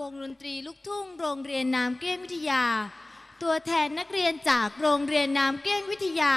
วงดนตรีลูกทุ่งโรงเรียนน้ำเกลี้ยงวิทยา ตัวแทนนักเรียนจากโรงเรียนน้ำเกลี้ยงวิทยา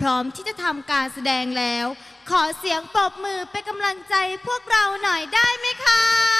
พร้อมที่จะทำการแสดงแล้ว ขอเสียงปรบมือเป็นกำลังใจพวกเราหน่อยได้ไหมคะ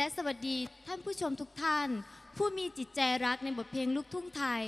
และสวัสดีท่านผู้ชมทุกท่าน ผู้มีจิตใจรักในบทเพลงลูกทุ่งไทย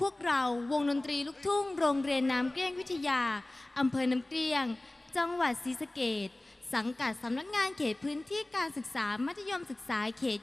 พวกเราวงดนตรีลูกทุ่ง โรงเรียนน้ำเกลี้ยงวิทยาอำเภอน้ำเกลี้ยง จังหวัดศรีสะเกดสังกัดสำนักงานเขตพื้นที่การศึกษามัธยมศึกษาเขต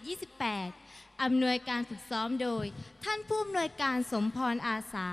28 อำนวยการฝึกซ้อมโดย ท่านผู้อำนวยการสมพรอาสา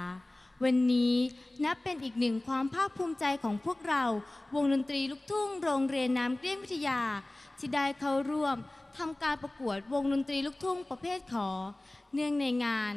วันนี้นับเป็นอีกหนึ่งความภาคภูมิใจของพวกเรา วงดนตรีลูกทุ่ง โรงเรียนน้ำเกลี้ยงวิทยา ที่ได้เข้าร่วม ทำการประกวดวงดนตรีลูกทุ่งประเภทขอ เนื่องในงาน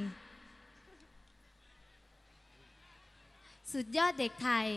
สุดยอดเด็กไทย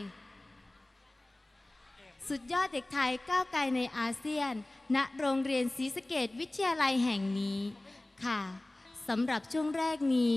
สุดยอดเด็กไทยก้าวไกลในอาเซียน ณโรงเรียนศรีสะเกดวิทยาลัยแห่งนี้ค่ะสำหรับช่วงแรกนี้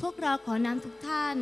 พวกเราขอนำทุกท่าน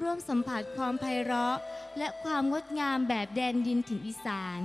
ร่วมสัมผัสความไพเราะ และความงดงามแบบแดนดินถิ่นอีสาน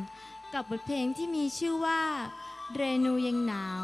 กับบทเพลงที่มีชื่อว่า เรนูยังหนาว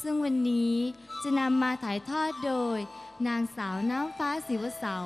ซึ่งวันนี้จะนำมาถ่ายทอดโดย นางสาวน้ำฟ้าศิวเสา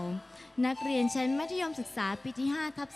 นักเรียนชั้นมัธยมศึกษาปีที่ 5 ทับ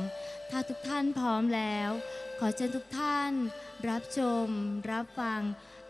2 ถ้าทุกท่านพร้อมแล้ว ขอเชิญทุกท่าน รับชม รับฟัง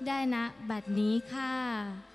ได้นะบัดนี้ค่ะ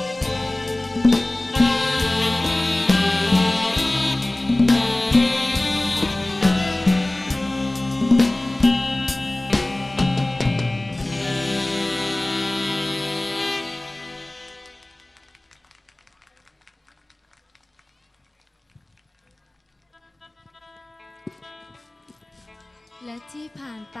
และที่ผ่านไป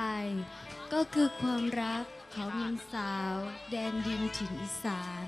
ก็คือความรักของหญิงสาว แดนดินถิ่นอีสาน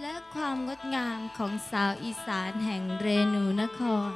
และความงดงามของสาวอีสานแห่งเรนูนคร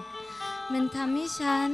มันทำให้ฉัน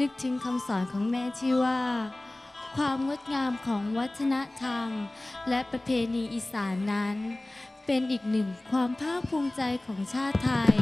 นึกถึงคำสอนของแม่ที่ว่า ความงดงามของวัฒนธรรม และประเพณีอีสานนั้น เป็นอีกหนึ่งความภาคภูมิใจของชาติไทย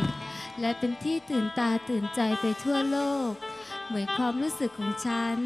และเป็นที่ตื่นตาตื่นใจไปทั่วโลก เหมือนความรู้สึกของฉัน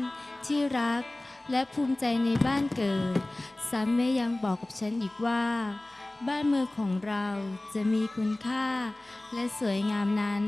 ที่รักและภูมิใจในบ้านเกิด ซ้ำแม่ยังบอกกับฉันอีกว่า บ้านเมืองของเราจะมีคุณค่า และสวยงามนั้น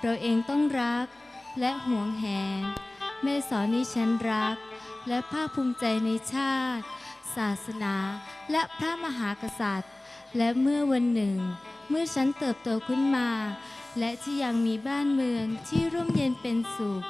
เราเองต้องรักและหวงแหนแม่สอนให้ฉันรัก และภาคภูมิใจในชาติ ศาสนา และพระมหากษัตริย์ และเมื่อวันหนึ่ง เมื่อฉันเติบโตขึ้นมา และที่ยังมีบ้านเมืองที่ร่มเย็นเป็นสุข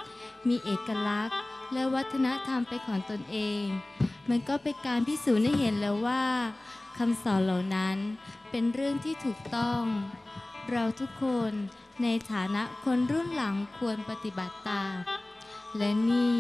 มีเอกลักษณ์ และวัฒนธรรมเป็นของตนเอง มันก็เป็นการพิสูจน์ให้เห็นแล้วว่าคำสอนเหล่านั้นเป็นเรื่องที่ถูกต้อง เราทุกคนในฐานะคนรุ่นหลังควรปฏิบัติตาม และนี่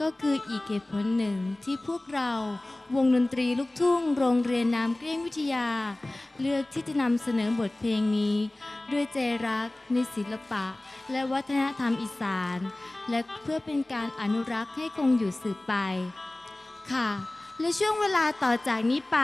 ก็คืออีกเหตุผลหนึ่งที่พวกเราวงดนตรีลูกทุ่ง โรงเรียนน้ำเกลี้ยงวิทยา เลือกที่จะนำเสนอบทเพลงนี้ ด้วยใจรักในศิลปะ และวัฒนธรรมอีสาน และเพื่อเป็นการอนุรักษ์ให้คงอยู่สืบไป ค่ะ และช่วงเวลาต่อจากนี้ไป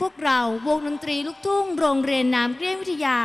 พวกเราวงดนตรีลูกทุ่งโรงเรียนน้ำเกลี้ยงวิทยา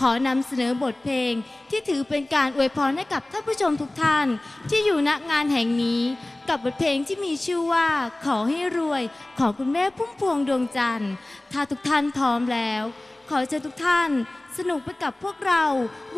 ขอนำเสนอบทเพลงที่ถือเป็นการอวยพรให้กับท่านผู้ชมทุกท่าน ที่อยู่ณงานแห่งนี้ กับบทเพลงที่มีชื่อว่าขอให้รวย ของคุณแม่พุ่มพวงดวงจันทร์ ถ้าทุกท่านพร้อมแล้ว ขอเชิญทุกท่าน สนุกไปกับพวกเรา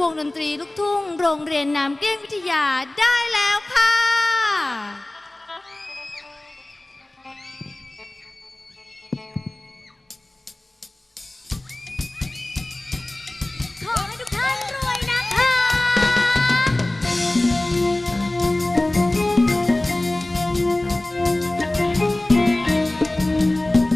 วงดนตรีลูกทุ่ง โรงเรียนน้ำเกลี้ยงวิทยาได้แล้วค่ะ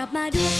กลับมาดู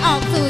All food.